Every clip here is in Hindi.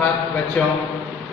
सुप्रभात बच्चों,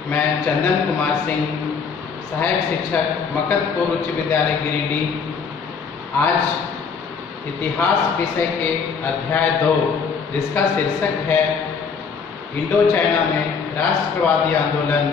मैं चंदन कुमार सिंह, सहायक शिक्षक मकतपुर उच्च विद्यालय गिरिडीह। आज इतिहास विषय के अध्याय दो, जिसका शीर्षक है इंडो चाइना में राष्ट्रवादी आंदोलन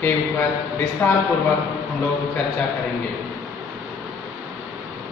के ऊपर विस्तार पूर्वक हम लोग चर्चा करेंगे।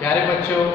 प्यारे बच्चों,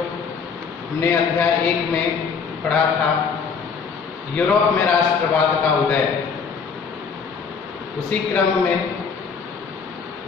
हमने अध्याय एक में पढ़ा था, यूरोप में राष्ट्रवाद का उदय। उसी क्रम में,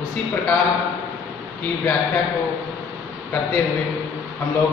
उसी प्रकार की व्याख्या को करते हुए हम लोग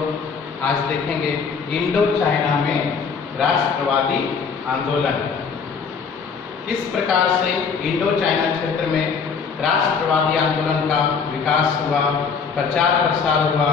आज देखेंगे इंडो चाइना में राष्ट्रवादी आंदोलन। किस प्रकार से इंडो चाइना क्षेत्र में राष्ट्रवादी आंदोलन का विकास हुआ, प्रचार प्रसार हुआ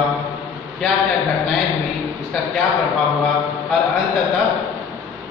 क्या क्या घटनाएँ हुई, उसका क्या प्रभाव हुआ, और अंततः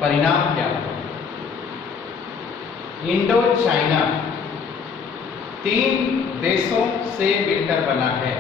परिणाम क्या हुआ? इंडो चाइना तीन देशों से मिलकर बना है।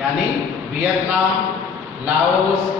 यानी वियतनाम, लाओस,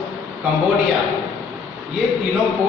कंबोडिया, ये तीनों को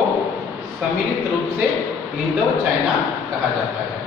सम्मिलित रूप से इंडो चाइना कहा जाता है।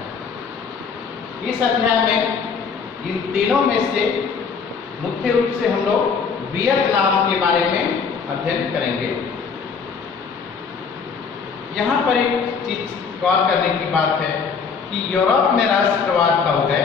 इस अध्याय में इन तीनों में से मुख्य रूप से हम लोग वियतनाम के बारे में अध्ययन करेंगे। यहाँ पर एक चीज़ गौर करने की बात है कि यूरोप में राष्ट्रवाद का उदय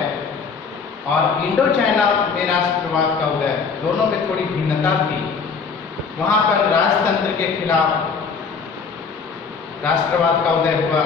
और इंडो चाइना में राष्ट्रवाद का उदय दोनों में थोड़ी भिन्नता थी। वहाँ पर राजतंत्र के खिलाफ राष्ट्रवाद का उदय हुआ।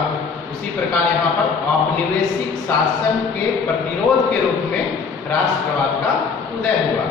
उसी प्रकार यहाँ पर औपनिवेशिक शासन के प्रतिरोध के रूप में राष्ट्रवाद का उदय हुआ।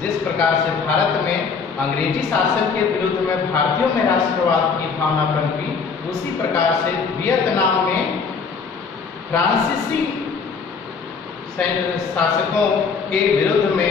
जिस प्रकार से भारत में अंग्रेज़ी शासन के विरुद्ध में भारतीयों में राष्ट्रवाद की भावना पनपी उसी प्रकार से वियतनाम में फ्रांसीसी शासकों के विरुद्ध में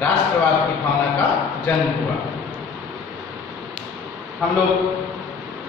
राष्ट्रवाद की भावना का जन्म हुआ। हम लोग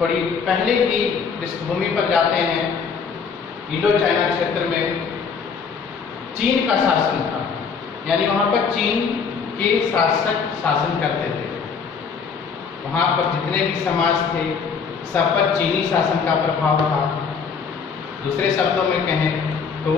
थोड़ी पहले की पृष्ठभूमि पर जाते हैं। इंडो चाइना क्षेत्र में चीन का शासन था। यानी वहाँ पर चीन के शासक शासन करते थे। वहाँ पर जितने भी समाज थे सब पर चीनी शासन का प्रभाव था। दूसरे शब्दों में कहें तो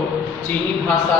चीनी भाषा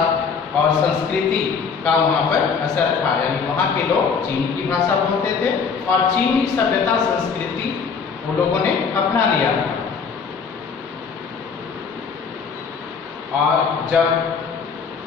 और संस्कृति का वहाँ पर असर था। यानी वहाँ के लोग चीन की भाषा बोलते थे और चीनी सभ्यता, संस्कृति वो लोगों ने अपना लिया था। और जब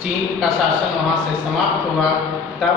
चीन का शासन वहाँ से समाप्त हुआ, तब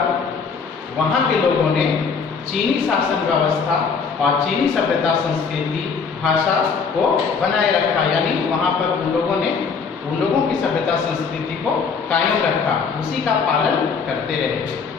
वहाँ के लोगों ने चीनी शासन व्यवस्था और चीनी सभ्यता संस्कृति भाषा को बनाए रखा, यानी वहाँ पर उन लोगों ने, उन लोगों की सभ्यता संस्कृति को कायम रखा, उसी का पालन करते रहे।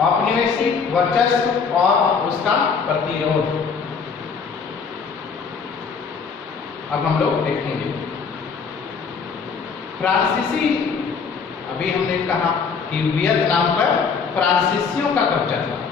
औपनिवेशिक वर्चस्व और उसका प्रतिरोध। अब हम लोग देखेंगे। फ्रांसीसी अभी हमने कहा कि वियतनाम पर फ्रांसीसियों का कब्जा था।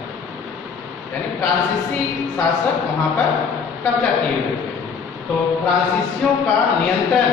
यानी फ्रांसीसी शासक वहाँ पर कब्जा किए हुए तो फ्रांसीसियों का नियंत्रण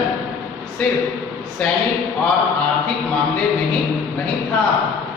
सिर्फ़ सैनिक और आर्थिक मामले में ही नहीं था,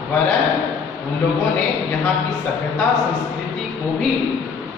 वरन उन लोगों ने यहाँ की सभ्यता, संस्कृति को भी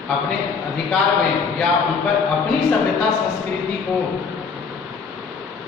अपने अधिकार में या उन पर अपनी सभ्यता, संस्कृति को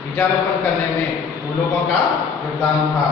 बीजारोपण करने में उन लोगों का योगदान था।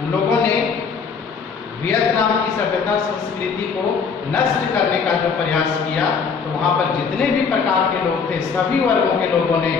उन लोगों ने वियतनाम की सभ्यता संस्कृति को नष्ट करने का जो प्रयास किया तो वहाँ पर जितने भी प्रकार के लोग थे, सभी वर्गों के लोगों ने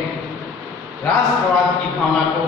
राष्ट्रवाद की भावना को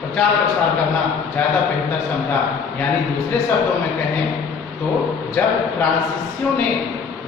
प्रचार प्रसार करना ज़्यादा बेहतर समझा। यानी दूसरे शब्दों में कहें तो जब फ्रांसीसियों ने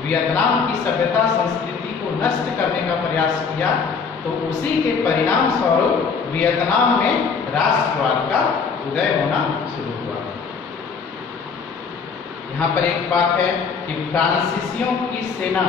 वियतनाम की सभ्यता संस्कृति को नष्ट करने का प्रयास किया तो उसी के परिणाम स्वरूप वियतनाम में राष्ट्रवाद का उदय होना यहाँ पर एक बात है कि फ्रांसीसियों की सेना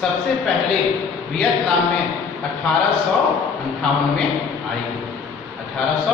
सबसे पहले वियतनाम में अठारह में आई। अठारह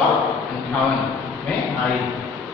में आई।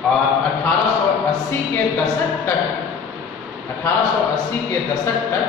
और 1880 के दशक तक 1880 के दशक तक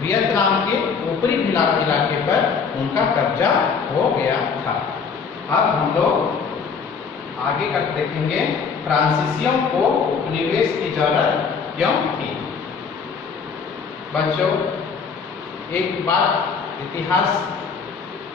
वियतनाम के ऊपरी इलाके पर उनका कब्जा हो गया था। अब हम लोग आगे कर देखेंगे। फ्रांसीसियों को उपनिवेश की ज़रूरत क्यों थी बच्चों एक बात इतिहास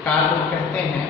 लोग कहते हैं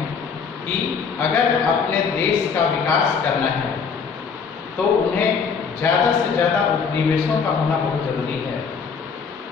कि अगर अपने देश का विकास करना है तो उन्हें ज़्यादा से ज़्यादा उपनिवेशों का होना बहुत ज़रूरी है।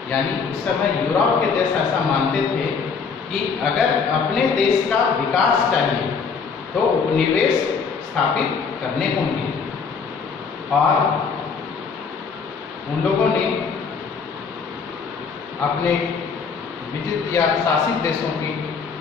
यानी उस समय यूरोप के देश ऐसा मानते थे कि अगर अपने देश का विकास चाहिए तो उपनिवेश स्थापित करने होंगे। और उन लोगों ने अपने विजित या शासित देशों के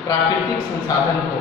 प्राकृतिक संसाधन को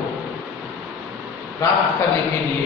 प्राप्त करने के लिए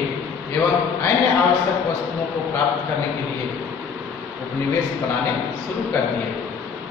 एवं अन्य आवश्यक वस्तुओं को प्राप्त करने के लिए उपनिवेश बनाने शुरू कर दिए।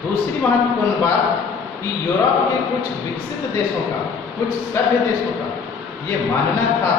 दूसरी महत्वपूर्ण बात कि यूरोप के कुछ विकसित देशों का, कुछ सभ्य देशों का ये मानना था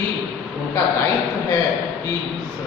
कि उनका दायित्व है कि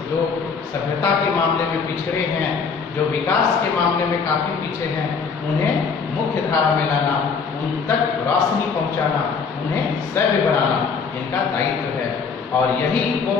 जो सभ्यता के मामले में पिछड़े हैं, जो विकास के मामले में काफ़ी पीछे हैं, उन्हें मुख्य धारा में लाना, उन तक रोशनी पहुंचाना, उन्हें सभ्य बनाना इनका दायित्व है। और यही वो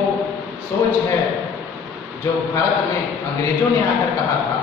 सोच है जो भारत में अंग्रेज़ों ने आकर कहा था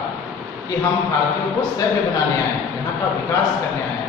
कि हम भारतीयों को सभ्य बनाने आए यहाँ का विकास करने आए हैं।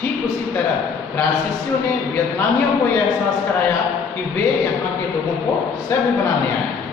ठीक उसी तरह फ्रांसीसियों ने वियतनामियों को यह एहसास कराया कि वे यहाँ के लोगों को सभ्य बनाने आए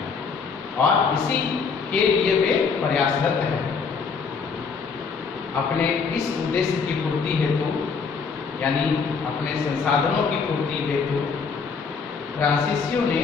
और इसी के लिए वे प्रयासरत हैं। अपने इस उद्देश्य की पूर्ति हेतु, यानी अपने संसाधनों की पूर्ति हेतु, फ्रांसीसियों ने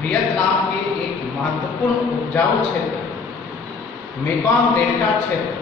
वियतनाम के एक महत्वपूर्ण उपजाऊ क्षेत्र मेकॉन्ग डेल्टा क्षेत्र,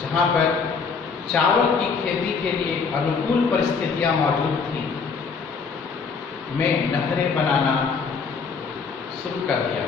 जहाँ पर चावल की खेती के लिए अनुकूल परिस्थितियाँ मौजूद थी में नहरें बनाना शुरू कर दिया,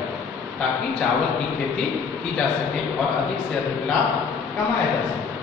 ताकि चावल की खेती की जा सके और अधिक से अधिक लाभ कमाया जा सके।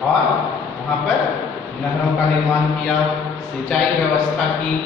और वहाँ पर नहरों का निर्माण किया, सिंचाई व्यवस्था की,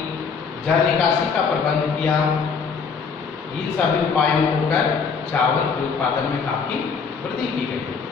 जल निकासी का प्रबंध किया। इन सभी उपायों को कर चावल के उत्पादन में काफ़ी वृद्धि की गई।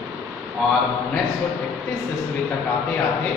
और उन्नीस सौ इकतीस ईस्वी तक आते आते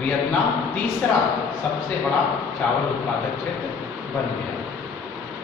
वियतनाम तीसरा सबसे बड़ा चावल उत्पादक क्षेत्र बन गया।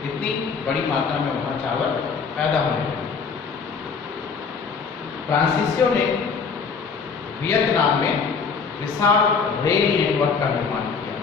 इतनी बड़ी मात्रा में वहाँ चावल पैदा होने लगा। फ्रांसीसियों ने वियतनाम में विशाल रेल नेटवर्क का निर्माण किया।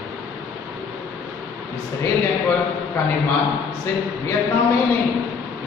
इस रेल नेटवर्क का निर्माण सिर्फ़ वियतनाम में ही नहीं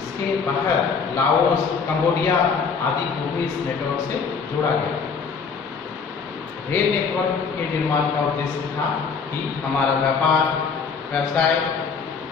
इसके बाहर लाओस, कंबोडिया आदि को भी इस नेटवर्क से जोड़ा गया। रेल नेटवर्क के निर्माण का उद्देश्य था कि हमारा व्यापार, व्यवसाय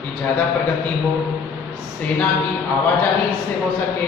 की ज़्यादा प्रगति हो, सेना की आवाजाही इससे हो सके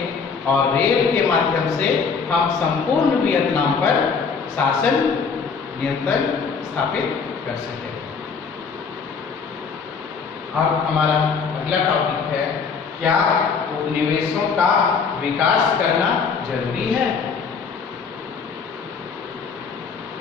और रेल के माध्यम से हम संपूर्ण वियतनाम पर शासन नियंत्रण स्थापित कर सके। अब हमारा अगला टॉपिक है क्या उपनिवेशों का विकास करना ज़रूरी है?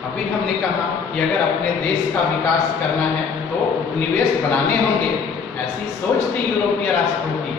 अभी हमने कहा कि अगर अपने देश का विकास करना है तो उपनिवेश बनाने होंगे। ऐसी सोच थी यूरोपीय राष्ट्रों की।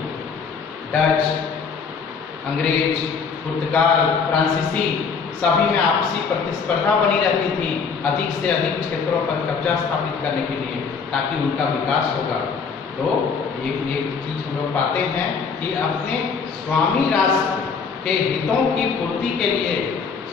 डच, अंग्रेज़, पुर्तगाल, फ्रांसीसी, सभी में आपसी प्रतिस्पर्धा बनी रहती थी अधिक से अधिक क्षेत्रों पर कब्जा स्थापित करने के लिए, ताकि उनका विकास होगा। तो एक एक चीज़ हम लोग पाते हैं कि अपने स्वामी राष्ट्र के हितों की पूर्ति के लिए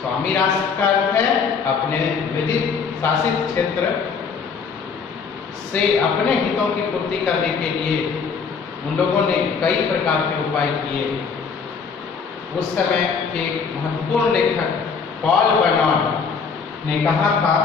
स्वामी राष्ट्र का अर्थ है अपने विदित शासित क्षेत्र से अपने हितों की पूर्ति करने के लिए उन लोगों ने कई प्रकार के उपाय किए। उस समय के महत्वपूर्ण लेखक पॉल बर्नॉड ने कहा था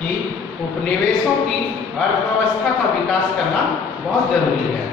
कि उपनिवेशों की अर्थव्यवस्था का विकास करना बहुत ज़रूरी है।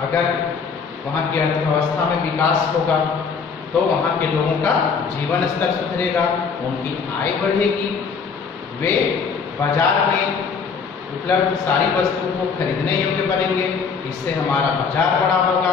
अगर वहाँ की अर्थव्यवस्था में विकास होगा तो वहाँ के लोगों का जीवन स्तर सुधरेगा, उनकी आय बढ़ेगी। वे बाज़ार में उपलब्ध सारी वस्तुओं को खरीदने योग्य बनेंगे। इससे हमारा बाज़ार बड़ा होगा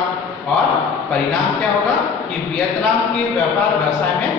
और परिणाम क्या होगा कि वियतनाम के व्यापार व्यवसाय में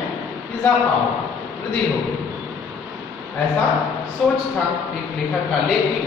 इजाफा होगा, वृद्धि होगी। ऐसा सोच था एक लेखक का। लेकिन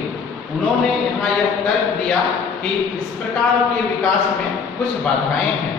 उन्होंने यहाँ यह तर्क दिया कि इस प्रकार के विकास में कुछ बाधाएँ हैं।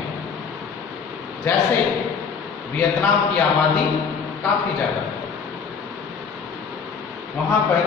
जैसे वियतनाम की आबादी काफ़ी ज़्यादा वहाँ पर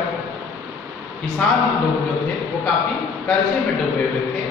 किसान लोग जो थे, वो काफ़ी कर्जे में डूबे हुए थे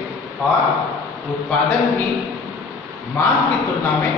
और उत्पादन भी मांग की तुलना में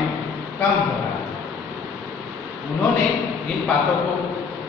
कम हो रहा था। उन्होंने इन बातों को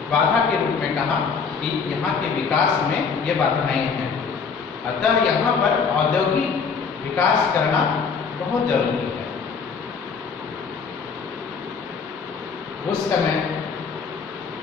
बाधा के रूप में कहा कि यहाँ के विकास में ये बाधाएँ हैं। अतः यहाँ पर औद्योगिक विकास करना बहुत ज़रूरी है। उस समय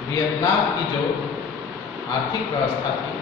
वियतनाम की जो आर्थिक व्यवस्था थी,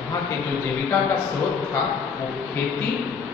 वहाँ के जो जीविका का स्रोत था, वो खेती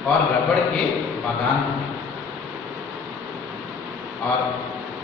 और रबड़ के बागान थे और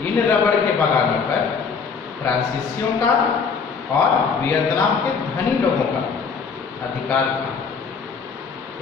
इन रबड़ के बागानों पर फ्रांसीसियों का और वियतनाम के धनी लोगों का अधिकार था।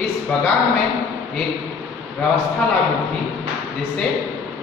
इस बगान में एक व्यवस्था लागू थी, जिसे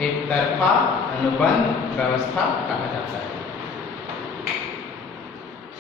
एक तरफा अनुबंध व्यवस्था कहा जाता है।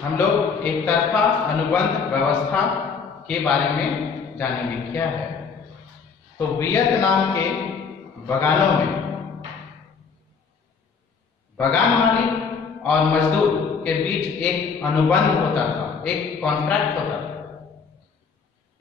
हम लोग एक तरफा अनुबंध व्यवस्था के बारे में जानेंगे क्या है। तो वियतनाम के बगानों में, बगान और मजदूर के बीच एक अनुबंध होता था, एक कॉन्ट्रैक्ट होता था।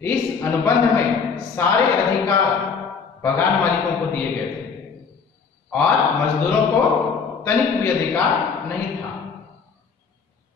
इस अनुबंध में सारे अधिकार बगान मालिकों को दिए गए थे और मजदूरों को तनिक भी अधिकार नहीं था।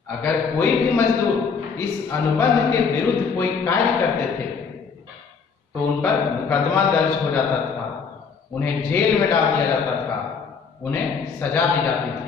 अगर कोई भी मजदूर इस अनुबंध के विरुद्ध कोई कार्य करते थे तो उन पर मुकदमा दर्ज हो जाता था, उन्हें जेल में डाल दिया जाता था, उन्हें सजा दी जाती थी।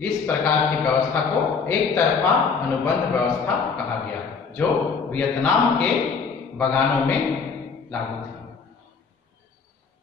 इस प्रकार की व्यवस्था को एक तरफा अनुबंध व्यवस्था कहा गया, जो वियतनाम के बगानों में लागू थी।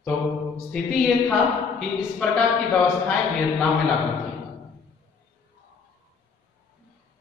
तो स्थिति ये था कि इस प्रकार की व्यवस्थाएँ वियतनाम में लागू थी।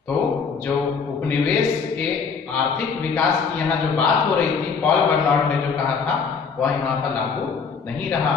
तो जो उपनिवेश के आर्थिक विकास की यहाँ जो बात हो रही थी, पॉल बर्नॉट ने जो कहा था, वह यहाँ पर लागू नहीं रहा।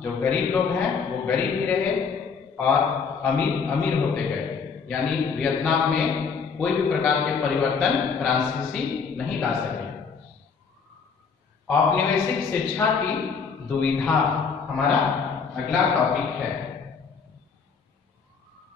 जो गरीब लोग हैं, वो गरीब ही रहे और अमीर अमीर होते गए। यानी वियतनाम में कोई भी प्रकार के परिवर्तन फ्रांसीसी नहीं ला सके। औपनिवेशिक शिक्षा की दुविधा हमारा अगला टॉपिक है।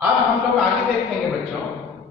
अब हम लोग आगे देखेंगे बच्चों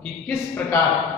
कि किस प्रकार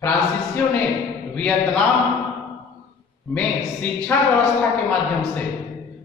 फ्रांसीसियों ने वियतनाम में शिक्षा व्यवस्था के माध्यम से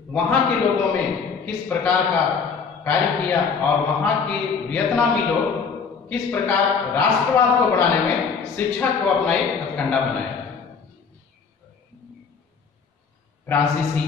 वहाँ के लोगों में किस प्रकार का कार्य किया और वहाँ के वियतनामी लोग किस प्रकार राष्ट्रवाद को बढ़ाने में शिक्षा को अपना एक हथकंडा बनाया। फ्रांसीसी,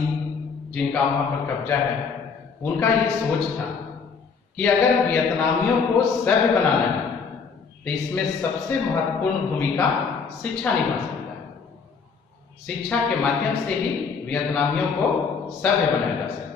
जिनका वहाँ पर कब्जा है, उनका ये सोच था कि अगर वियतनामियों को सभ्य बनाना है तो इसमें सबसे महत्वपूर्ण भूमिका शिक्षा निभा सकता है। शिक्षा के माध्यम से ही वियतनामियों को सभ्य बनाया जा सकता है।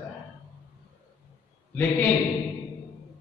लेकिन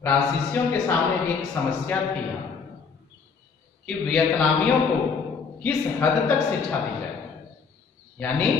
फ्रांसीसियों के सामने एक समस्या थी कि वियतनामियों को किस हद तक शिक्षा दी जाए? यानी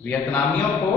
वियतनामियों को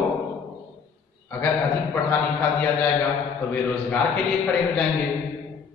अगर अधिक पढ़ा लिखा दिया जाएगा तो वे रोज़गार के लिए खड़े हो जाएँगे,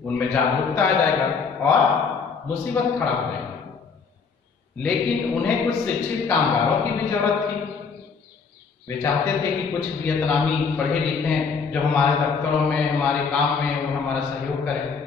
उनमें जागरूकता आ जाएगा और मुसीबत खड़ा हो जाएगी। लेकिन उन्हें कुछ शिक्षित कामगारों की भी ज़रूरत थी। वे चाहते थे कि कुछ वियतनामी पढ़े लिखे हैं, जो हमारे दफ्तरों में, हमारे काम में, वो हमारा सहयोग करें।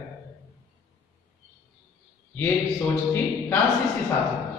ये सोच थी फ्रांसीसी शासक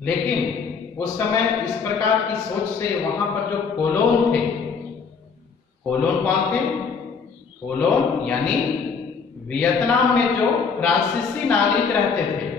लेकिन उस समय इस प्रकार की सोच से वहाँ पर जो कोलोन थे, कोलोन कौन थे? कोलोन यानी वियतनाम में जो फ्रांसीसी नागरिक रहते थे।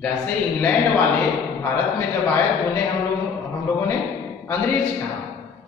जैसे इंग्लैंड वाले भारत में जब आए, उन्हें हम लोग, हम लोगों ने अंग्रेज़ कहा।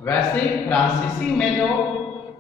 वैसे ही फ्रांसीसी में जो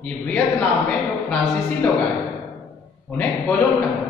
ये वियतनाम में जो फ्रांसीसी लोग आए, उन्हें कोलोन कहा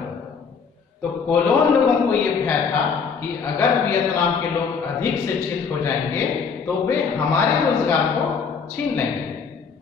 तो कोलोन लोगों को ये भय था कि अगर वियतनाम के लोग अधिक शिक्षित हो जाएँगे तो वे हमारे रोज़गार को छीन लेंगे।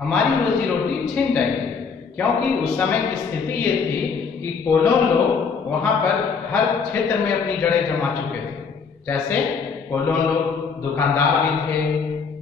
हमारी रोजी रोटी छीन जाएँगे क्योंकि उस समय की स्थिति ये थी कि कोलोन लोग वहाँ पर हर क्षेत्र में अपनी जड़ें जमा चुके थे। जैसे कोलोन लोग दुकानदार भी थे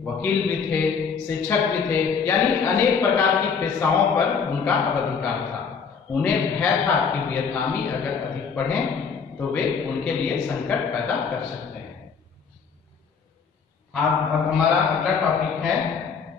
वकील भी थे, शिक्षक भी थे, यानी अनेक प्रकार की पेशाओं पर उनका अधिकार था। उन्हें भय था कि वियतनामी अगर अधिक पढ़े तो वे उनके लिए संकट पैदा कर सकते हैं। अब अब हमारा अगला टॉपिक है,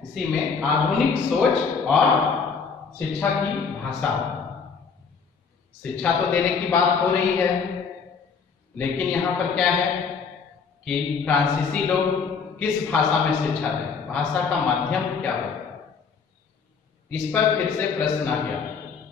इसी में आधुनिक सोच और शिक्षा की भाषा। शिक्षा तो देने की बात हो रही है, लेकिन यहाँ पर क्या है कि फ्रांसीसी लोग किस भाषा में शिक्षा दें भाषा का माध्यम क्या है? इस पर फिर से प्रश्न आ गया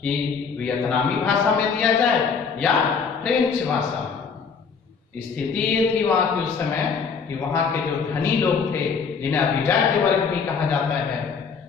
कि वियतनामी भाषा में दिया जाए या फ्रेंच भाषा स्थिति ये थी वहाँ की उस समय कि वहाँ के जो धनी लोग थे, जिन्हें अभिजात के वर्ग भी कहा जाता है,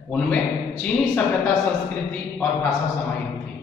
उनमें चीनी सभ्यता, संस्कृति और भाषा समाहित थी।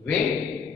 वे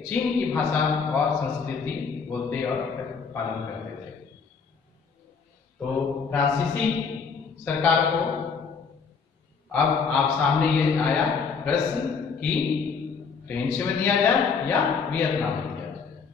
चीन की भाषा और संस्कृति बोलते और पालन करते। तो फ्रांसीसी सरकार को अब आप सामने ये आया प्रश्न कि फ्रेंच में दिया जाए या वियतनाम में दिया जाए।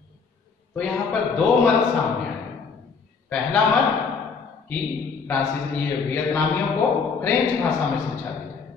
तो यहाँ पर दो मत सामने आए। पहला मत कि फ्रांसीस ये वियतनामियों को फ्रेंच भाषा में शिक्षा दी जाए।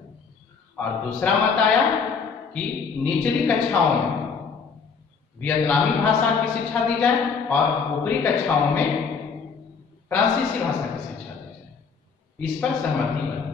और दूसरा मत आया कि निचली कक्षाओं में वियतनामी भाषा की शिक्षा दी जाए और ऊपरी कक्षाओं में फ्रांसीसी भाषा की शिक्षा दी जाए। इस पर सहमति बनी।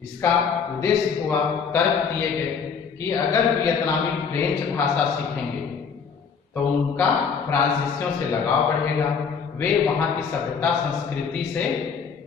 इसका उद्देश्य हुआ, तर्क दिए गए कि अगर वियतनामी फ्रेंच भाषा सीखेंगे तो उनका फ्रांसीसियों से लगाव बढ़ेगा। वे वहाँ की सभ्यता संस्कृति से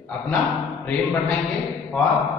अपना प्रेम बढ़ाएँगे और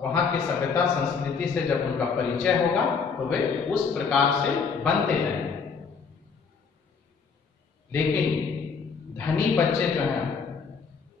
वहाँ की सभ्यता संस्कृति से जब उनका परिचय होगा तो वे उस प्रकार से बनते जाएँगे। लेकिन धनी बच्चे जो हैं,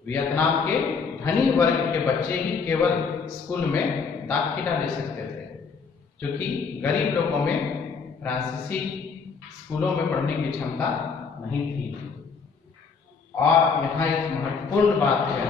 वियतनाम के धनी वर्ग के बच्चे ही केवल स्कूल में दाखिला ले सकते थे क्योंकि गरीब लोगों में फ्रांसीसी स्कूलों में पढ़ने की क्षमता नहीं थी। और यहाँ एक महत्वपूर्ण बात है,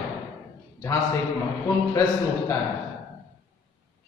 जहाँ से एक महत्वपूर्ण प्रश्न उठता है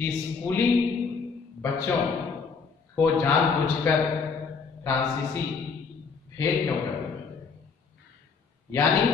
कि स्कूली बच्चों को जानबूझकर फ्रांसीसी फेल क्यों कर यानी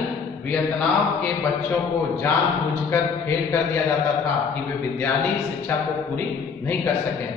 वियतनाम के बच्चों को जानबूझकर फेल कर दिया जाता था कि वे विद्यालय शिक्षा को पूरी नहीं कर सके।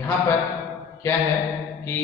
यहाँ पर क्या है कि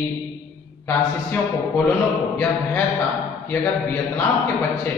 फ्रांसीसियों को, कोलोनों को यह भय था कि अगर वियतनाम के बच्चे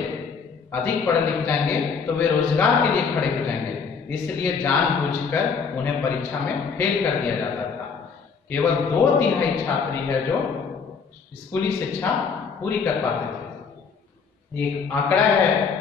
अधिक पढ़े लिख जाएँगे तो वे रोज़गार के लिए खड़े हो जाएँगे। इसलिए जानबूझकर उन्हें परीक्षा में फेल कर दिया जाता था। केवल दो तिहाई छात्री है जो स्कूली शिक्षा पूरी कर पाते थे। एक आंकड़ा है।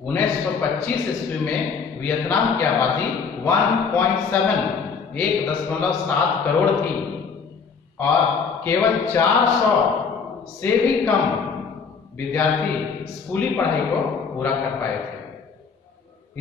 1925 ईस्वी में वियतनाम की आबादी 1.7 एक दशमलव सात करोड़ थी और केवल 400 से भी कम विद्यार्थी स्कूली पढ़ाई को पूरा कर पाए थे।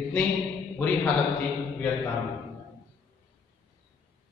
इतनी बुरी हालत थी वियतनाम। में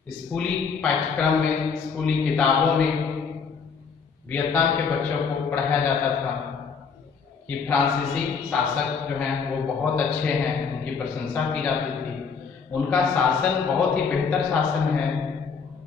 स्कूली पाठ्यक्रम में, स्कूली किताबों में वियतनाम के बच्चों को पढ़ाया जाता था कि फ्रांसीसी शासक जो हैं, वो बहुत अच्छे हैं, उनकी प्रशंसा की जाती थी। उनका शासन बहुत ही बेहतर शासन है।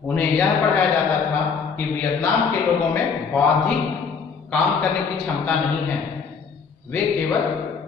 उन्हें यह पढ़ाया जाता था कि वियतनाम के लोगों में बौद्धिक काम करने की क्षमता नहीं है। वे केवल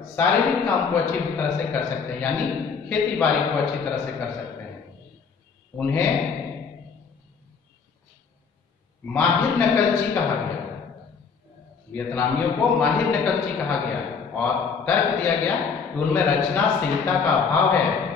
शारीरिक काम को अच्छी तरह से कर सकते हैं, यानी खेती बाड़ी को अच्छी तरह से कर सकते हैं। उन्हें माहिर नकलची कहा गया। वियतनामियों को माहिर नकलची कहा गया और तर्क दिया गया कि उनमें रचनाशीलता का अभाव है।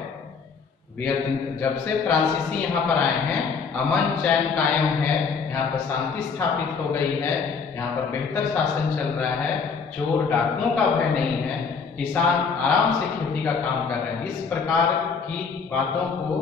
जब से फ्रांसीसी यहाँ पर आए हैं, अमन चैन कायम है, यहाँ पर शांति स्थापित हो गई है, यहाँ पर बेहतर शासन चल रहा है, चोर डाकुओं का भय नहीं है, किसान आराम से खेती का काम कर रहे हैं। इस प्रकार की बातों को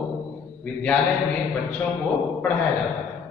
विद्यालय में बच्चों को पढ़ाया जाता है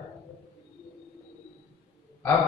अब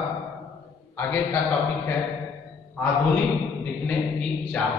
आगे का टॉपिक है आधुनिक दिखने की चाह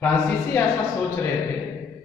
फ्रांसीसी ऐसा सोच रहे थे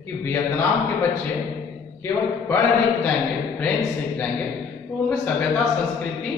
कि वियतनाम के बच्चे केवल पढ़ लिख जाएँगे फ्रेंच सीख जाएँगे तो उनमें सभ्यता, संस्कृति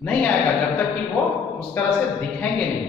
नहीं आएगा, जब तक कि वो उस तरह से दिखेंगे नहीं।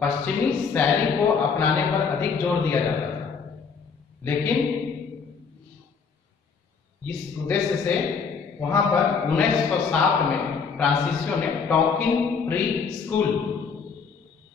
पश्चिमी शैली को अपनाने पर अधिक ज़ोर दिया जाता था। लेकिन इस उद्देश्य से वहाँ पर 1907 में फ्रांसीसियों ने टॉकिन प्री स्कूल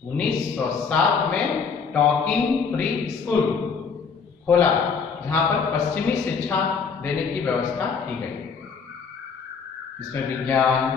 1907 में टॉकिन प्री स्कूल खोला, जहाँ पर पश्चिमी शिक्षा देने की व्यवस्था की गई। इसमें विज्ञान,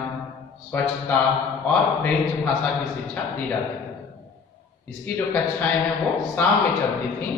स्वच्छता और फ्रेंच भाषा की शिक्षा दी जाती थी। इसकी जो कक्षाएँ हैं, वो शाम में चलती थी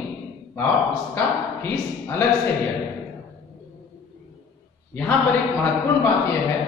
और इसका फ़ीस अलग से लिया जाता यहाँ पर एक महत्वपूर्ण बात यह है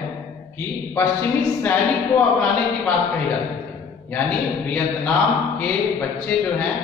कि पश्चिमी शैली को अपनाने की बात कही जाती थी। यानी वियतनाम के बच्चे जो हैं,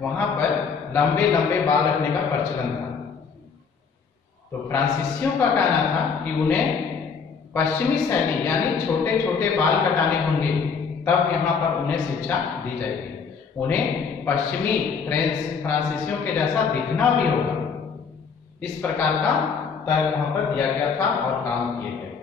वहाँ पर लंबे लंबे बाल रखने का प्रचलन था। तो फ्रांसीसियों का कहना था कि उन्हें पश्चिमी शैली, यानी छोटे छोटे बाल कटाने होंगे, तब यहाँ पर उन्हें शिक्षा दी जाएगी। उन्हें पश्चिमी फ्रांसीसियों के जैसा दिखना भी होगा। इस प्रकार का तर्क वहाँ पर दिया गया था और काम किए गए।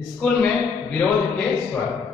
स्कूल में विरोध के स्वर।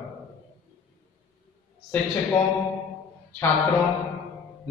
शिक्षकों, छात्रों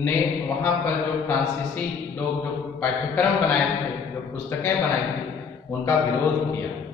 ने वहाँ पर जो फ्रांसीसी लोग जो पाठ्यक्रम बनाए थे, जो पुस्तकें बनाई थी, उनका विरोध किया।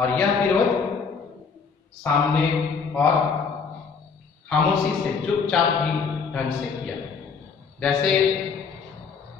और यह विरोध सामने और खामोशी से चुपचाप भी ढंग से किया। जैसे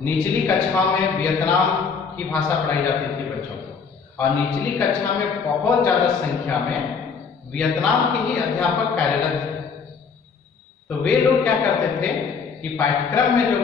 निचली कक्षाओं में वियतनाम की भाषा पढ़ाई जाती थी बच्चों को। और निचली कक्षा में बहुत ज़्यादा संख्या में वियतनाम के ही अध्यापक कार्यरत थे। तो वे लोग क्या करते थे कि पाठ्यक्रम में जो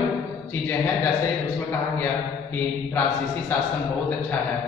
चीज़ें हैं, जैसे उसमें कहा गया कि फ्रांसीसी शासन बहुत अच्छा है,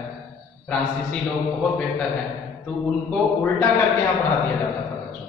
फ्रांसीसी लोग बहुत बेहतर हैं तो उनको उल्टा करके यहाँ पढ़ा दिया जाता था बच्चों,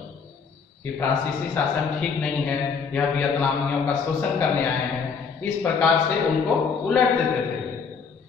कि फ्रांसीसी शासन ठीक नहीं है, यह वियतनामियों का शोषण करने आए हैं। इस प्रकार से उनको उलट देते थे।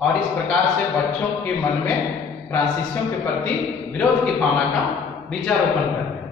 और इस प्रकार से बच्चों के मन में फ्रांसीसियों के प्रति विरोध की भावना का बीजारोपण करते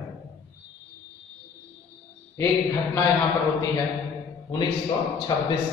एक घटना यहाँ पर होती है 1926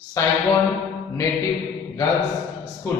साइगोन नेटिव गर्ल्स स्कूल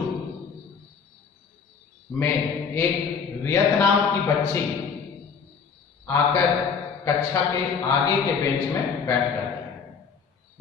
में एक वियतनाम की बच्ची आकर कक्षा के आगे के बेंच में बैठ है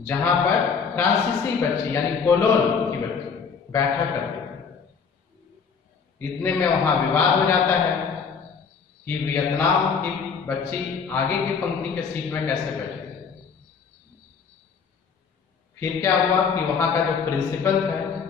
जहाँ पर फ्रांसीसी बच्ची, यानी कोलोन की बच्ची बैठा करती इतने में वहाँ विवाद हो जाता है कि वियतनाम की बच्ची आगे की पंक्ति के सीट में कैसे बैठे? फिर क्या हुआ कि वहाँ का जो प्रिंसिपल था,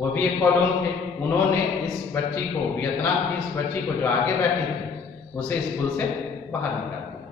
वो भी एक कॉलोन थे। उन्होंने इस बच्ची को, वियतनाम की इस बच्ची को जो आगे बैठी थी, उसे स्कूल से बाहर निकाल दिया।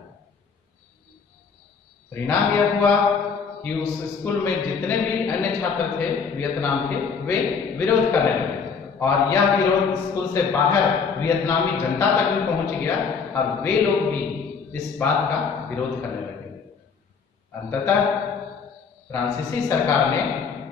परिणाम यह हुआ कि उस स्कूल में जितने भी अन्य छात्र थे वियतनाम के, वे विरोध करने लगे और यह विरोध स्कूल से बाहर वियतनामी जनता तक भी पहुँच गया और वे लोग भी इस बात का विरोध करने लगे। अंततः फ्रांसीसी सरकार ने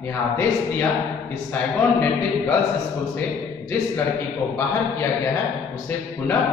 यह आदेश दिया कि साइगोन नेटिव गर्ल्स स्कूल से जिस लड़की को बाहर किया गया है, उसे पुनः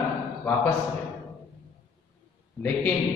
वापस ले। लेकिन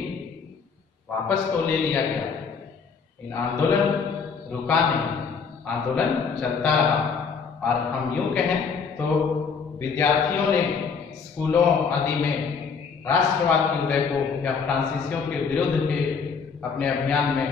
वापस तो ले लिया गया। इन आंदोलन रुका नहीं, आंदोलन चलता रहा। और हम यूँ कहें तो विद्यार्थियों ने स्कूलों आदि में राष्ट्रवाद के उदय को या फ्रांसीसियों के विरुद्ध के अपने अभियान में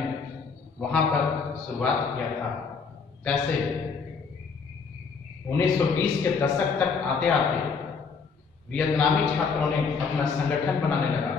वहाँ पर शुरुआत किया था। जैसे 1920 के दशक तक आते आते वियतनामी छात्रों ने अपना संगठन बनाने लगा।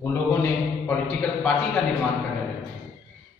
उन लोगों ने पॉलिटिकल पार्टी का निर्माण करने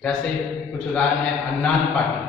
जैसे कुछ उदाहरण है, अन्नान पार्टी।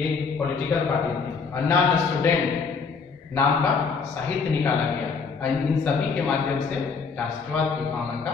ये पॉलिटिकल पार्टी थी। अन्नान स्टूडेंट नाम का साहित्य निकाला गया। इन सभी के माध्यम से राष्ट्रवाद की भावना का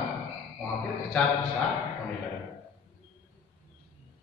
वहाँ पे प्रचार प्रसार होने लगा।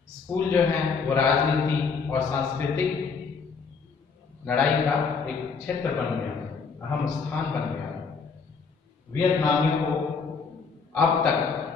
स्कूल जो है, वो राजनीति और सांस्कृतिक लड़ाई का एक क्षेत्र बन गया, अहम स्थान बन गया। वियतनामियों को अब तक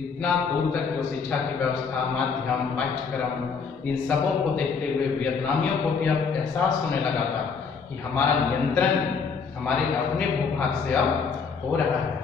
इतना दूर तक जो शिक्षा की व्यवस्था, माध्यम, पाठ्यक्रम, इन सबों को देखते हुए वियतनामियों को भी अब एहसास होने लगा था कि हमारा नियंत्रण हमारे अपने भूभाग से अब हो रहा है।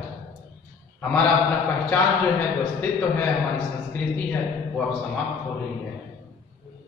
हमारा अपना पहचान जो है, जो अस्तित्व है, हमारी संस्कृति है, वो अब समाप्त हो रही है।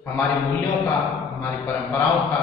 हमारे मूल्यों का, हमारी परंपराओं का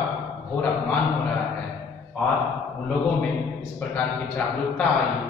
घोर अपमान हो रहा है और उन लोगों में इस प्रकार की जागरूकता आई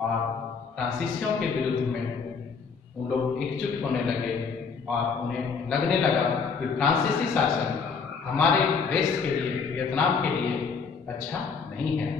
और फ्रांसीसियों के विरुद्ध में उन लोग एकजुट होने लगे और उन्हें लगने लगा कि फ्रांसीसी शासन हमारे देश के लिए, वियतनाम के लिए अच्छा नहीं है।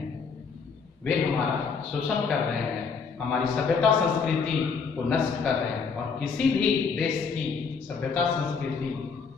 वे हमारा शोषण कर रहे हैं, हमारी सभ्यता संस्कृति को नष्ट कर रहे हैं और किसी भी देश की सभ्यता संस्कृति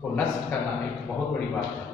को नष्ट करना एक बहुत बड़ी बात है।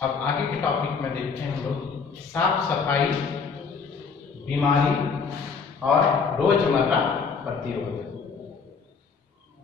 अब आगे के टॉपिक में देखते हैं हम लोग, साफ़ सफ़ाई, बीमारी और रोज़मर्रा प्रतिरोध।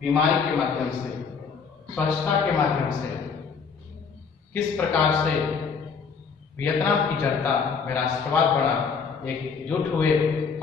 बीमारी के माध्यम से, स्वच्छता के माध्यम से, किस प्रकार से वियतनाम की जनता में राष्ट्रवाद बना एकजुट हुए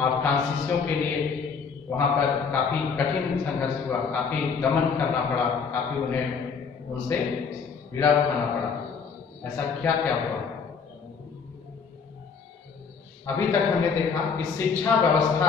और फ्रांसीसियों के लिए, वहाँ पर काफ़ी कठिन संघर्ष हुआ, काफ़ी दमन करना पड़ा, काफ़ी उन्हें, उनसे पीड़ा उठाना पड़ा। ऐसा क्या क्या हुआ? अभी तक हमने देखा कि शिक्षा व्यवस्था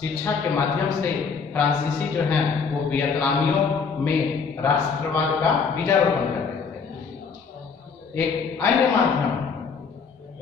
शिक्षा के माध्यम से फ्रांसीसी जो हैं, वो वियतनामियों में राष्ट्रवाद का बीजारोपण कर रहे थे। एक अन्य माध्यम,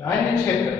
अन्य क्षेत्र,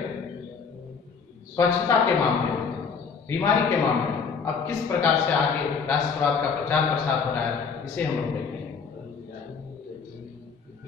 स्वच्छता के मामले में, बीमारी के मामले में, अब किस प्रकार से आगे राष्ट्रवाद का प्रचार प्रसार हो रहा है, इसे हम लोग देखेंगे।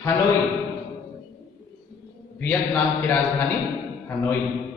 हनोई, वियतनाम की राजधानी हनोई।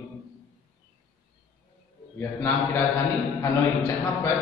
वियतनाम की राजधानी हनोई, जहाँ पर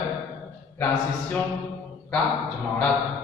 फ्रांसीसियों का जमावड़ा था।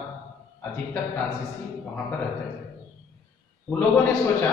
अधिकतर फ्रांसीसी वहाँ पर रहते थे। उन लोगों ने सोचा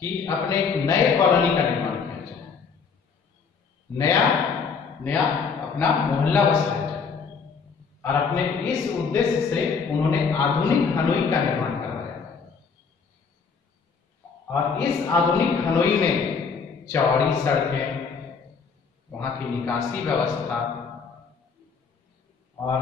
कि अपने एक नए कॉलोनी का निर्माण किया जाए। नया नया अपना मोहल्ला बसाया जाए। और अपने इस उद्देश्य से उन्होंने आधुनिक हनोई का निर्माण करवाया। और इस आधुनिक हनोई में चौड़ी सड़कें वहाँ की निकासी व्यवस्था और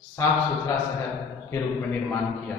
साफ़ सुथरा शहर के रूप में निर्माण किया।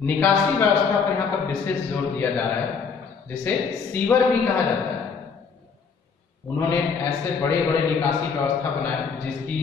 निकासी व्यवस्था पर यहाँ पर विशेष ज़ोर दिया जा रहा है, जिसे सीवर भी कहा जाता है। उन्होंने ऐसे बड़े बड़े निकासी व्यवस्था बनाए, जिसकी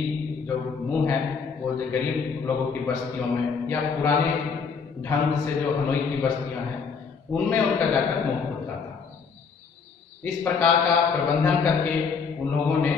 जो मुँह है, वो जो गरीब लोगों की बस्तियों में या पुराने ढंग से जो हनोई की बस्तियाँ हैं, उनमें उनका जाकर मुँह खुलता था। इस प्रकार का प्रबंधन करके उन लोगों ने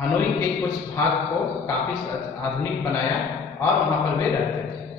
हनोई के कुछ भाग को काफ़ी आधुनिक बनाया और वहाँ पर वे रहते थे।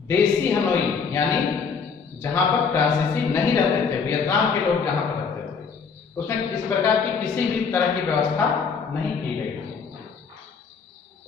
देसी हनोई, यानी जहाँ पर फ्रांसीसी नहीं रहते थे, वियतनाम के लोग जहाँ पर रहते थे। उसमें इस प्रकार की किसी भी तरह की व्यवस्था नहीं की गई थी।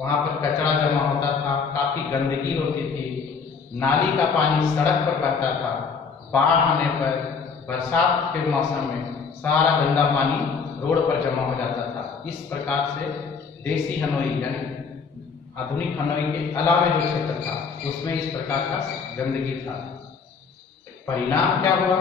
वहाँ पर कचरा जमा होता था, काफ़ी गंदगी होती थी, नाली का पानी सड़क पर बहता था, बाढ़ आने पर, बरसात के मौसम में सारा गंदा पानी रोड पर जमा हो जाता था। इस प्रकार से देसी हनोई, यानी आधुनिक हनोई के अलावा जो क्षेत्र था, उसमें इस प्रकार का गंदगी था। परिणाम क्या हुआ?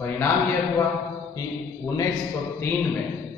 परिणाम यह हुआ कि 1903 में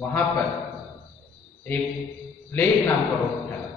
वहाँ पर एक प्लेग नाम का रोग फैला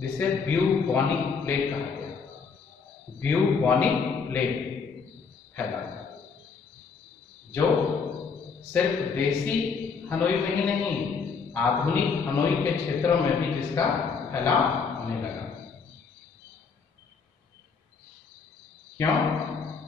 जिसे ब्यू बॉनिक प्लेग कहा गया। ब्यू बॉनिक प्लेग फैला जो सिर्फ़ देसी हनोई में ही नहीं, आधुनिक हनोई के क्षेत्रों में भी जिसका फैलाव होने लगा। क्यों?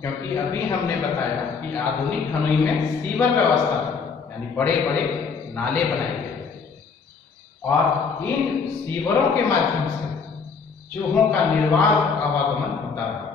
क्योंकि अभी हमने बताया कि आधुनिक हनोई में सीवर व्यवस्था, यानी बड़े बड़े नाले बनाए गए और इन सीवरों के माध्यम से चूहों का निर्वाध आवागमन होता रहा,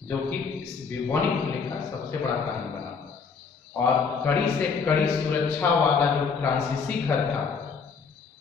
जो कि इस विवोनिक का सबसे बड़ा कारण बना। और कड़ी से कड़ी सुरक्षा वाला जो फ्रांसीसी घर था,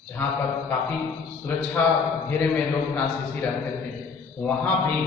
जहाँ पर काफ़ी सुरक्षा घेरे में लोग फ्रांसीसी रहते थे, वहाँ भी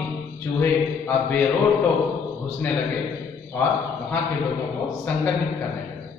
चूहे और बेरोड लोग घुसने लगे और वहाँ के लोगों को संक्रमित करने लगे।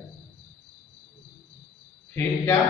फिर क्या?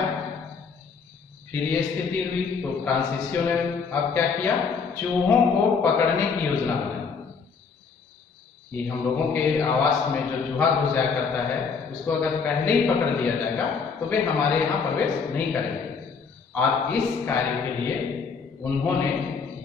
फिर ये स्थिति हुई तो फ्रांसीसियों ने अब क्या किया? चूहों को पकड़ने की योजना बनाई। कि हम लोगों के आवास में जो चूहा घुस जाया करता है, उसको अगर पहले ही पकड़ लिया जाएगा तो वे हमारे यहाँ प्रवेश नहीं करेंगे। और इस कार्य के लिए उन्होंने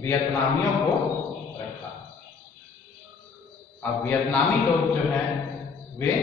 वियतनामियों को रखा। अब वियतनामी लोग जो हैं, वे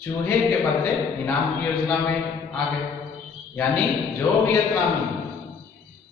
चूहे के बदले इनाम की योजना में आ गए। यानी जो वियतनामी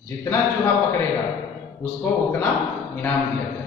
जितना चूहा पकड़ेगा, उसको उतना इनाम दिया जाए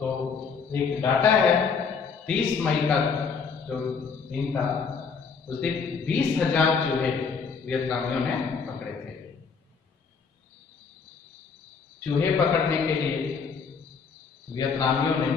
तो एक डाटा है 30 मई का जो दिन था उस दिन बीस हज़ार चूहे वियतनामियों ने पकड़े थे। चूहे पकड़ने के लिए वियतनामियों ने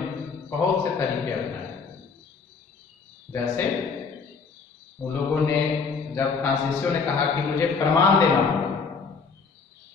बहुत से तरीके अपनाए। जैसे उन लोगों ने, जब फ्रांसीसियों ने कहा कि मुझे प्रमाण देना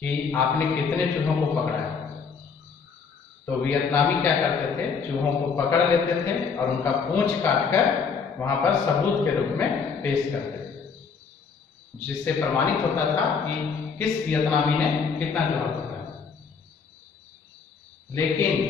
कि आपने कितने चूहों को पकड़ा है तो वियतनामी क्या करते थे? चूहों को पकड़ लेते थे और उनका पूंछ काटकर वहाँ पर सबूत के रूप में पेश करते थे। जिससे प्रमाणित होता था कि किस वियतनामी ने कितना चूहा पकड़ा। लेकिन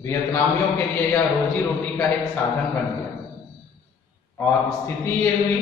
वियतनामियों के लिए यह रोजी रोटी का एक साधन बन गया। और स्थिति ये हुई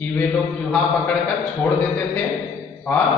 कि वे लोग चूहा पकड़कर छोड़ देते थे और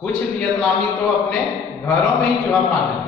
कुछ वियतनामी तो अपने घरों में ही चूहा पाल लेते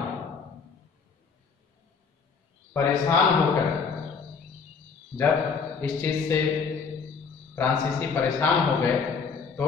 परेशान होकर, जब इस चीज़ से फ्रांसीसी परेशान हो गए तो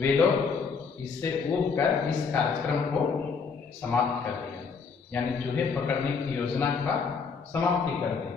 वे लोग इससे उब कर इस कार्यक्रम को समाप्त कर दिया यानी चूहे पकड़ने की योजना का समाप्ति कर दी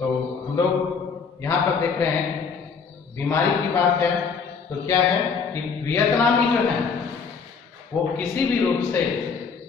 तो हम लोग यहाँ पर देख रहे हैं, बीमारी की बात है तो क्या है कि वियतनामी जो है, वो किसी भी रूप से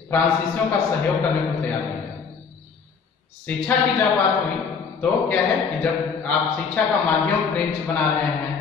फ्रांसीसियों का सहयोग करने को तैयार नहीं शिक्षा की जब बात हुई तो क्या है कि जब आप शिक्षा का माध्यम फ्रेंच बना रहे हैं,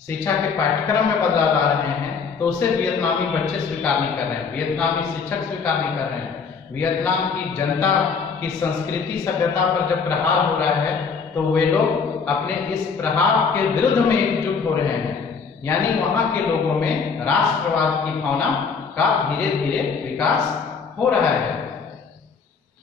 शिक्षा के पाठ्यक्रम में बदलाव ला रहे हैं तो उसे वियतनामी बच्चे स्वीकार नहीं कर रहे हैं। वियतनामी शिक्षक स्वीकार नहीं कर रहे हैं। वियतनाम की जनता की संस्कृति सभ्यता पर जब प्रहार हो रहा है तो वे लोग अपने इस प्रहार के विरुद्ध में एकजुट हो रहे हैं। यानी वहाँ के लोगों में राष्ट्रवाद की भावना का धीरे धीरे विकास हो रहा है।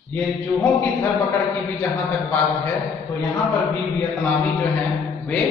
ये चूहों की धरपकड़ की भी जहाँ तक बात है तो यहाँ पर भी वियतनामी जो हैं, वे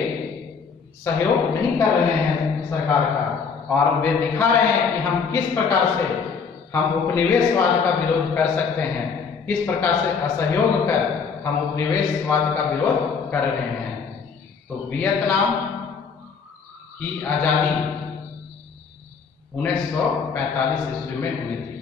सहयोग नहीं कर रहे हैं सरकार का। और वे दिखा रहे हैं कि हम किस प्रकार से हम उपनिवेशवाद का विरोध कर सकते हैं, किस प्रकार से असहयोग कर हम उपनिवेशवाद का विरोध कर रहे हैं। तो वियतनाम की आज़ादी 1945 ईस्वी में हुई थी।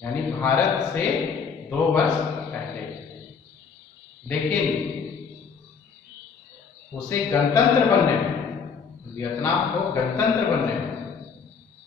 यानी भारत से दो वर्ष पहले। लेकिन उसे गणतंत्र बनने में, वियतनाम को गणतंत्र बनने में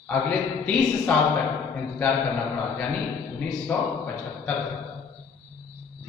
अगले 30 साल तक इंतज़ार करना पड़ा, यानी 1975 तक।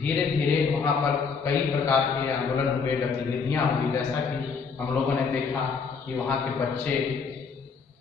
धीरे धीरे वहाँ पर कई प्रकार के आंदोलन हुए, गतिविधियाँ हुई। जैसा कि हम लोगों ने देखा कि वहाँ के बच्चे,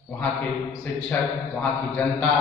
वहाँ के शिक्षक, वहाँ की जनता,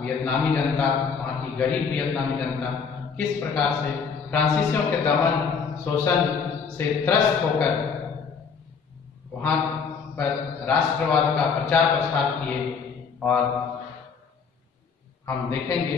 वियतनामी जनता की गरीब वियतनामी जनता किस प्रकार से फ्रांसीसियों के दमन, शोषण से त्रस्त होकर वहाँ पर राष्ट्रवाद का प्रचार प्रसार किए और हम देखेंगे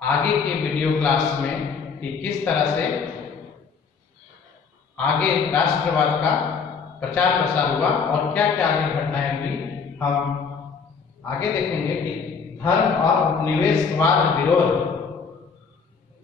आगे के वीडियो क्लास में कि किस तरह से आगे राष्ट्रवाद का प्रचार प्रसार हुआ और क्या क्या आगे घटनाएँ हुई, हम आगे देखेंगे कि धर्म और उपनिवेशवाद विरोध।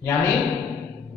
यानी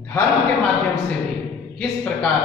धर्म के माध्यम से भी किस प्रकार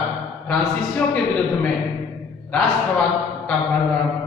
फ्रांसीसियों के विरुद्ध में राष्ट्रवाद का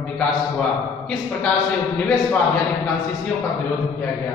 विकास हुआ, किस प्रकार से उपनिवेशवाद यानी फ्रांसीसियों का विरोध किया गया,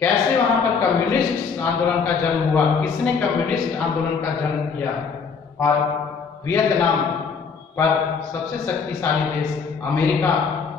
कैसे वहाँ पर कम्युनिस्ट आंदोलन का जन्म हुआ, किसने कम्युनिस्ट आंदोलन का जन्म किया, और वियतनाम पर सबसे शक्तिशाली देश अमेरिका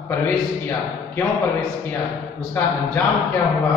प्रवेश किया। क्यों प्रवेश किया? उसका अंजाम क्या हुआ?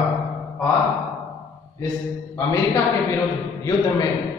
और इस अमेरिका के विरुद्ध युद्ध में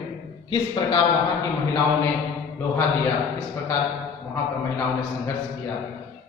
किस प्रकार वहाँ की महिलाओं ने लोहा दिया? किस प्रकार वहाँ पर महिलाओं ने संघर्ष किया?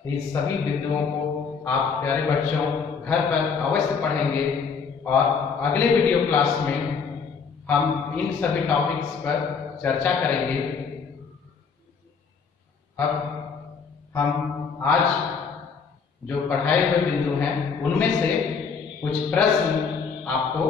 इन सभी बिंदुओं को आप प्यारे बच्चों घर पर अवश्य पढ़ेंगे और अगले वीडियो क्लास में हम इन सभी टॉपिक्स पर चर्चा करेंगे। अब हम आज जो पढ़ाए हुए बिंदु हैं, उनमें से कुछ प्रश्न आपको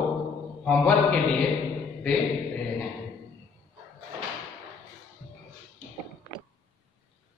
होमवर्क के लिए दे रहे हैं।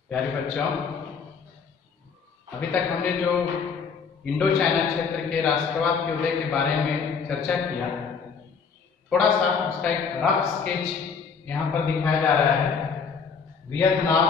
प्यारे बच्चों, अभी तक हमने जो इंडो चाइना क्षेत्र के राष्ट्रवाद के उदय के बारे में चर्चा किया, थोड़ा सा उसका एक रफ स्केच यहाँ पर दिखाया जा रहा है। Vietnam,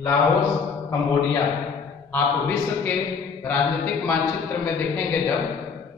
Laos, Cambodia. आप विश्व के राजनीतिक मानचित्र में देखेंगे जब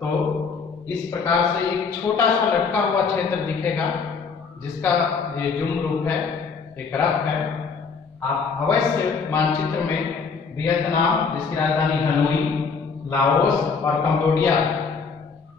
तो इस प्रकार से एक छोटा सा लटका हुआ क्षेत्र दिखेगा, जिसका ये जुम रूप है, एक रफ है। आप अवश्य मानचित्र में वियतनाम, जिसकी राजधानी हनोई, लाओस और कंबोडिया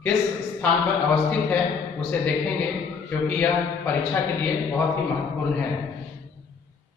किस स्थान पर अवस्थित है, उसे देखेंगे, क्योंकि यह परीक्षा के लिए बहुत ही महत्वपूर्ण है।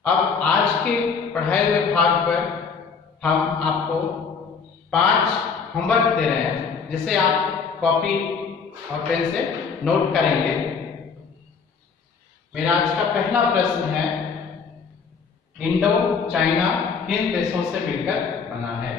अब आज के पढ़ाए हुए भाग पर हम आपको पाँच होमवर्क दे रहे हैं, जिसे आप कॉपी और पेन से नोट करेंगे। मेरा आज का पहला प्रश्न है इंडो चाइना किन देशों से मिलकर बना है?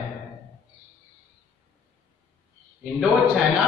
इंडो चाइना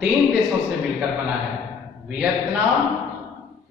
तीन देशों से मिलकर बना है, वियतनाम,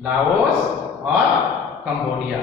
लाओस और कंबोडिया।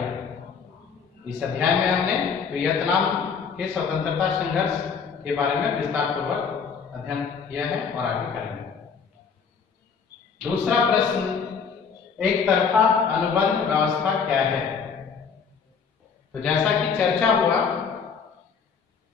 इस अध्याय में हमने वियतनाम के स्वतंत्रता संघर्ष के बारे में विस्तार पूर्वक अध्ययन किया है और आगे करेंगे। दूसरा प्रश्न, एक तरफा अनुबंध व्यवस्था क्या है? तो जैसा कि चर्चा हुआ,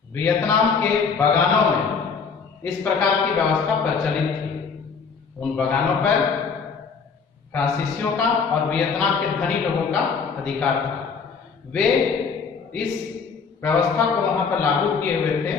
वियतनाम के बगानों में इस प्रकार की व्यवस्था प्रचलित थी। उन बगानों पर फ्रांसीसियों का और वियतनाम के धनी लोगों का अधिकार था। वे इस व्यवस्था को वहाँ पर लागू किए हुए थे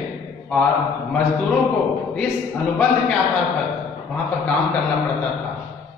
और मजदूरों को इस अनुबंध के आधार पर वहाँ पर काम करना पड़ता था।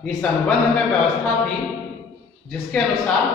इस अनुबंध में व्यवस्था थी जिसके अनुसार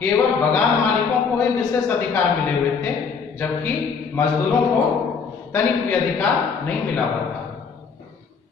केवल बगान मालिकों को ही विशेष अधिकार मिले हुए थे, जबकि मजदूरों को तनिक भी अधिकार नहीं मिला हुआ था।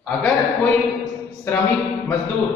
अगर कोई श्रमिक, मजदूर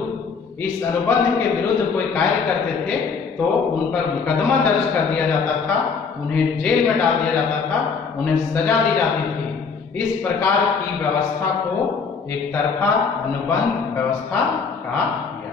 इस अनुबंध के विरुद्ध कोई कार्य करते थे तो उन पर मुकदमा दर्ज कर दिया जाता था उन्हें जेल में डाल दिया जाता था, उन्हें सजा दी जाती थी। इस प्रकार की व्यवस्था को एक तरफा अनुबंध व्यवस्था कहा गया।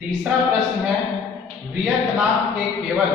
तीसरा प्रश्न है, वियतनाम के केवल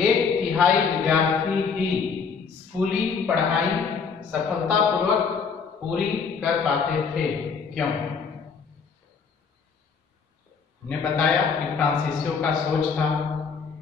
एक तिहाई विद्यार्थी ही स्कूली पढ़ाई सफलतापूर्वक पूरी कर पाते थे, क्यों? ने बताया कि फ्रांसीसियों का सोच था।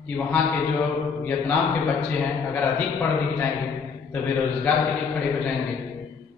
कि वहाँ के जो वियतनाम के बच्चे हैं, अगर अधिक पढ़ लिख जाएँगे तो वे रोज़गार के लिए खड़े हो जाएँगे।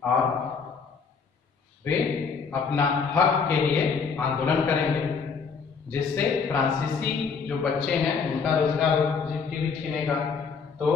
और वे अपना हक के लिए आंदोलन करेंगे, जिससे फ्रांसीसी जो बच्चे हैं, उनका रोज़गार भी छीनेगा तो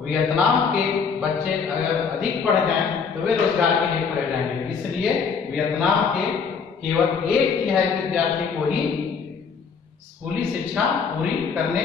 वियतनाम के बच्चे अगर अधिक पढ़ जाएँ तो वे रोज़गार के लिए खड़े जाएँगे। इसलिए वियतनाम के केवल एक तिहाई विद्यार्थी को ही स्कूली शिक्षा पूरी करने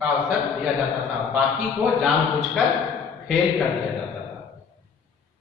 का अवसर दिया जाता था। बाकी को जानबूझकर फेल कर दिया जाता था।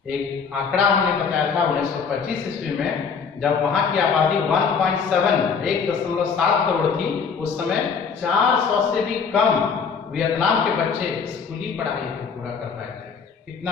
एक आंकड़ा हमने बताया था 1925 ईस्वी में, जब वहाँ की आबादी 1.7 एक दशमलव सात करोड़ थी, उस समय 400 से भी कम वियतनाम के बच्चे स्कूली पढ़ाई को पूरा कर पाए थे। कितना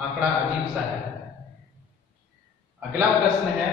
आंकड़ा अजीब सा है। अगला प्रश्न है,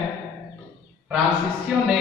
फ्रांसिसियो ने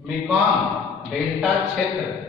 मेकॉन्ग डेल्टा क्षेत्र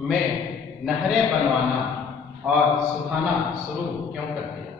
में नहरें बनवाना और सुखाना शुरू क्यों कर दिया?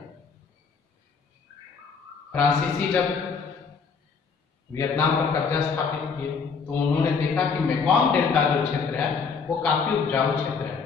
फ्रांसीसी जब वियतनाम पर कब्जा स्थापित किए तो उन्होंने देखा कि मेकॉन्ग डेल्टा जो क्षेत्र है, वो काफ़ी उपजाऊ क्षेत्र है।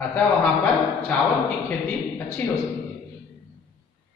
अतः वहाँ पर चावल की खेती अच्छी हो सकती है।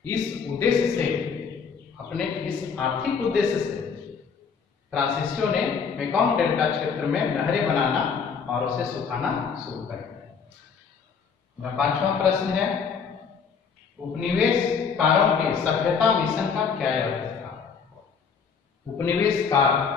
इस उद्देश्य से, अपने इस आर्थिक उद्देश्य से, फ्रांसीसियों ने मेकॉन्ग डेल्टा क्षेत्र में नहरें बनाना और उसे सुखाना शुरू कर। पांचवा प्रश्न है उपनिवेशकारों के सभ्यता मिशन का क्या अर्थ था उपनिवेशकार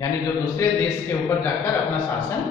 यानी जो दूसरे देश के ऊपर जाकर अपना शासन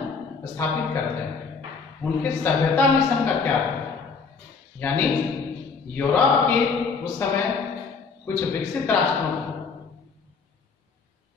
स्थापित करते हैं, उनके सभ्यता मिशन का क्या अर्थ यानी यूरोप के उस समय कुछ विकसित राष्ट्रों को।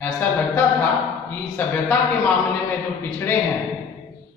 ऐसा लगता था कि सभ्यता के मामले में जो पिछड़े हैं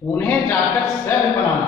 उन्हें जाकर सभ्य बनाना,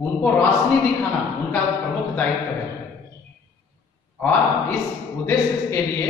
उनको रोशनी दिखाना, उनका प्रमुख दायित्व है। और इस उद्देश्य के लिए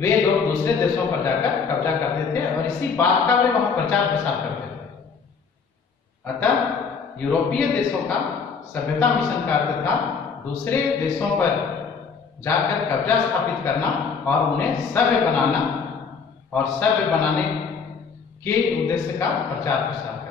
वे लोग दूसरे देशों पर जाकर कब्जा करते थे और इसी बात का वे वहाँ प्रचार प्रसार करते थे। अतः यूरोपीय देशों का सभ्यता मिशन का अर्थ था दूसरे देशों पर जाकर कब्जा स्थापित करना और उन्हें सभ्य बनाना और सभ्य बनाने के उद्देश्य का प्रचार प्रसार।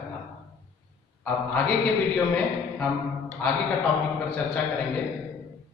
अब आगे के वीडियो में हम आगे का टॉपिक पर चर्चा करेंगे।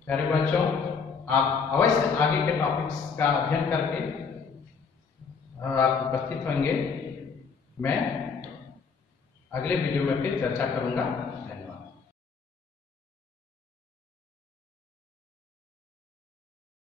प्यारे बच्चों, आप अवश्य आगे के टॉपिक्स का अध्ययन करके आप उपस्थित होंगे। मैं अगले वीडियो में फिर चर्चा करूँगा।